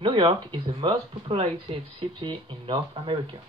New York is the most populated city in North America,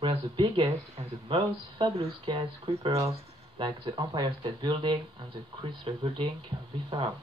where the biggest and the most fabulous skyscrapers like the Empire State Building and the Chrysler Building can be found.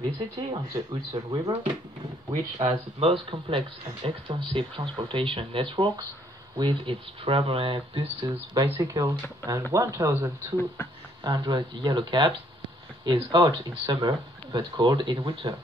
This city on the Hudson River, which has the most complex and extensive transportation networks, with its tramway, buses, bicycles, and 1,200 yellow cabs, is hot in summer but cold in winter,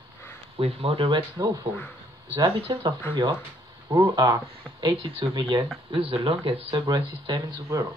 with moderate snowfall. The inhabitants of New York, who are 82 million, use the longest subway system in the world.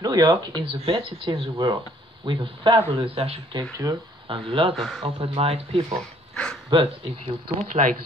New York is the best city in the world, with a fabulous architecture and a lot of open-minded people. But if you don't like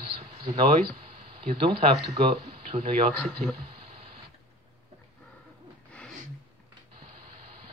the noise, you don't have to go to New York City.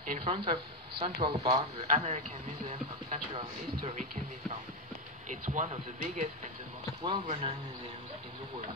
In front of Central Park, the American Museum of Natural History can be found. It's one of the biggest and the most well-renowned museums in the world.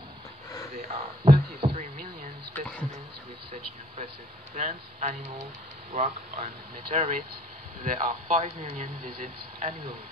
There are 33 million specimens with such impressive plants, animals, rock and meteorites. There are 5 million visits annually.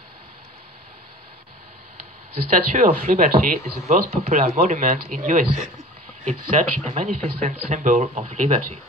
The Statue of Liberty is the most popular monument in USA. It's such a magnificent symbol of liberty.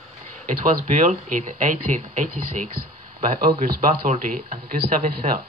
It was built in 1886 by Auguste Bartholdi and Gustave Eiffel.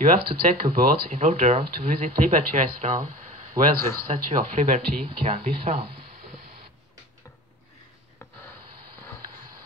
You have to take a boat in order to visit Liberty Island, where the Statue of Liberty can be found.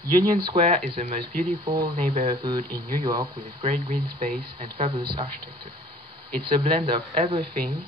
Union Square is the most beautiful neighborhood in New York with great green space and fabulous architecture. It's a blend of everything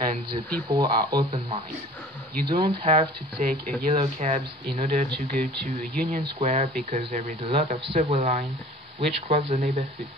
and the people are open-minded. You don't have to take a yellow cab in order to go to Union Square because there is a lot of subway line which cross the neighborhood.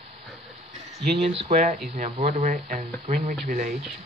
Union Square is near Broadway and Greenwich Village.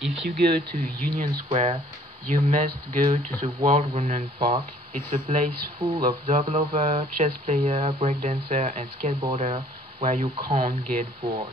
If you go to Union Square, you must go to the world-renowned park. It's a place full of dog lover, chess player, breakdancer, and skateboarder where you can't get bored.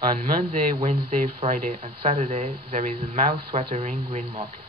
On Monday, Wednesday, Friday, and Saturday, there is a mouth-watering green market.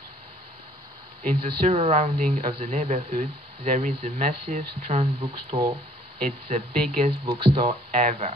In the surrounding of the neighborhood, there is a massive Strand bookstore. It's the biggest bookstore ever.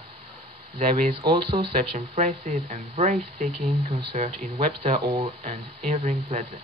There is also such impressive and breathtaking concert in Webster Hall and Irving Plaza.